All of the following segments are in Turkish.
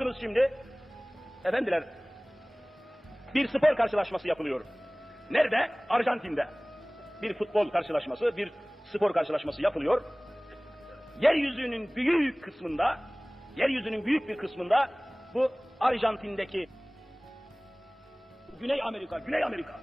Bakınız şimdi, efendiler, bir spor karşılaşması yapılıyor. Nerede? Arjantin'de. Bir futbol karşılaşması, bir spor karşılaşması yapılıyor. Yeryüzünün büyük kısmında, yeryüzünün büyük bir kısmında bu Arjantin'deki Güney Amerika, Güney Amerika.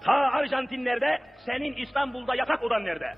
Ta Arjantinlerde, senin İstanbul'da yatak odan nerede?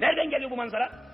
Nereden geliyor bu manzara?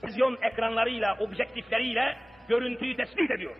Televizyon ekranlarıyla, objektifleriyle görüntüyü tespit ediyor.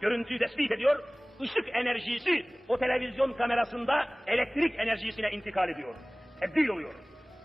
Görüntüyü tespit ediyor. Işık enerjisi o televizyon kamerasında elektrik enerjisine intikal ediyor. Tebdil oluyor.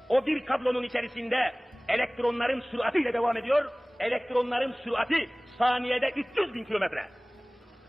O bir kablonun içerisinde elektronların süratiyle devam ediyor. Elektronların sürati saniyede 300 bin kilometre.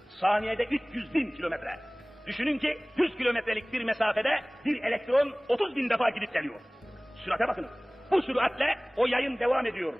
Saniyede 300 bin kilometre. Düşünün ki 100 kilometrelik bir mesafede bir elektron 30 bin defa gidip geliyor. Sürate bakın. Bu süratle o yayın devam ediyor.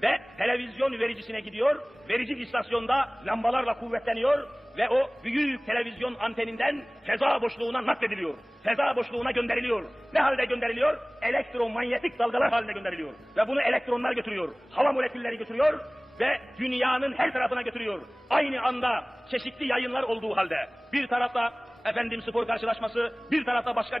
Ve televizyon vericisine gidiyor. Verici istasyonda lambalarla kuvvetleniyor ve o büyük televizyon anteninden feza boşluğuna naklediliyor. Feza boşluğuna gönderiliyor. Ne halde gönderiliyor? Elektromanyetik dalgalar halinde gönderiliyor. Ve bunu elektronlar götürüyor. Hava molekülleri götürüyor ve dünyanın her tarafına götürüyor. Aynı anda çeşitli yayınlar olduğu halde bir tarafta efendim spor karşılaşması, bir tarafta başka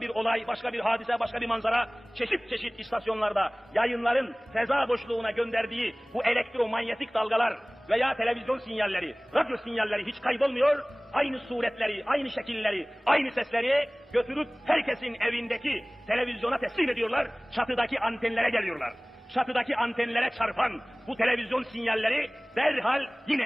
bir olay, başka bir hadise, başka bir manzara, çeşit çeşit istasyonlarda yayınların feza boşluğuna gönderdiği bu elektromanyetik dalgalar veya televizyon sinyalleri, radyo sinyalleri hiç kaybolmuyor. Aynı suretleri, aynı şekilleri, aynı sesleri götürüp herkesin evindeki televizyona teslim ediyorlar, çatıdaki antenlere geliyorlar çatıdaki antenlere çarpan bu televizyon sinyalleri derhal yine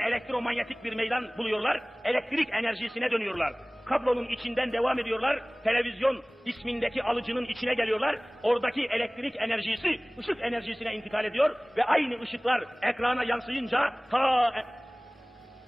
elektromanyetik bir meydan buluyorlar. Elektrik enerjisine dönüyorlar. Kablonun içinden devam ediyorlar. Televizyon ismindeki alıcının içine geliyorlar. Oradaki elektrik enerjisi ışık enerjisine intikal ediyor ve aynı ışıklar ekrana yansıyınca ta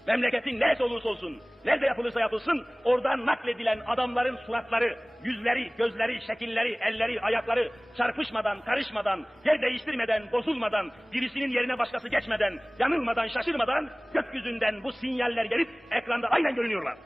memleketin neresi olursa olsun, nerede yapılırsa yapılsın, oradan nakledilen adamların suratları, yüzleri, gözleri, şekilleri, elleri, ayakları çarpışmadan, karışmadan, yer değiştirmeden, bozulmadan, birisinin yerine başkası geçmeden, yanılmadan, şaşırmadan gökyüzünden bu sinyaller gelip ekranda aynen görünüyorlar.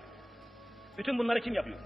Bütün bunları kim yapıyor?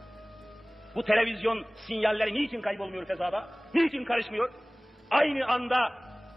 Bu televizyon sinyalleri niçin kaybolmuyor fezada? Niçin karışmıyor? Aynı anda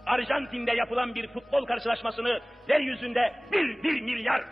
Arjantin'de yapılan bir futbol karşılaşmasını yeryüzünde bir, bir milyar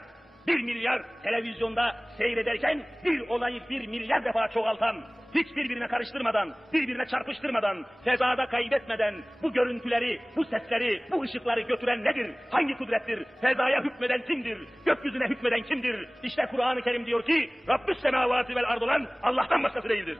bir milyar televizyonda seyrederken bir olayı bir milyar defa çoğaltan, hiç birbirine karıştırmadan, birbirine çarpıştırmadan, fezada kaybetmeden bu görüntüleri, bu sesleri, bu ışıkları götüren nedir? Hangi kudrettir? Fezaya hükmeden kimdir? Gökyüzüne hükmeden kimdir? İşte Kur'an-ı Kerim diyor ki, Rabbüs semavati vel ard olan Allah'tan başkası değildir.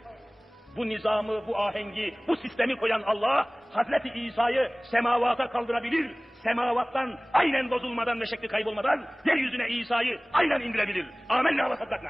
Bu nizamı, bu ahengi, bu sistemi koyan Allah, Hazreti İsa'yı semavata kaldırabilir. Semavattan aynen bozulmadan ve şekli kaybolmadan yeryüzüne İsa'yı aynen indirebilir. Amenna ve saddakna.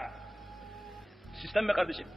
Sistem be kardeşim.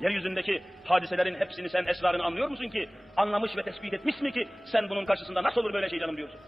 Yeryüzündeki hadiselerin hepsini sen esrarını anlıyor musun ki? Anlamış ve tespit etmiş mi ki sen bunun karşısında nasıl olur böyle şey canım diyorsun?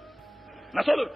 Nasıl olur?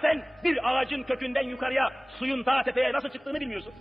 Sen bir ağacın kökünden yukarıya suyun ta tepeye nasıl çıktığını bilmiyorsun.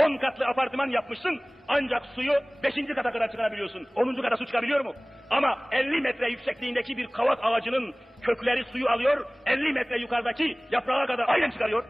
On katlı apartman yapmışsın ancak suyu beşinci kata kadar çıkarabiliyorsun. Onuncu kata su çıkabiliyor mu? Ama 50 metre yüksekliğindeki bir kavak ağacının kökleri suyu alıyor, 50 metre yukarıdaki yaprağa kadar aynen çıkarıyor.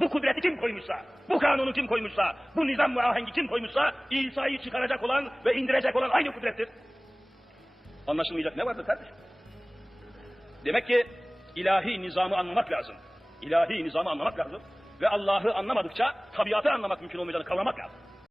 Bu kudreti kim koymuşsa, bu kanunu kim koymuşsa, bu nizam ve ahengi kim koymuşsa, İsa'yı çıkaracak olan ve indirecek olan aynı kudrettir. Anlaşılmayacak ne vardır kardeşim? Demek ki ilahi nizamı anlamak lazım. İlahi nizamı anlamak lazım. Ve Allah'ı anlamadıkça tabiatı anlamak mümkün olmayacağını kavramak lazım.